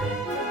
El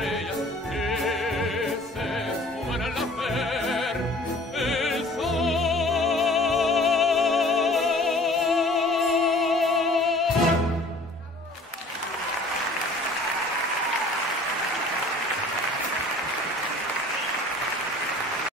estrellas.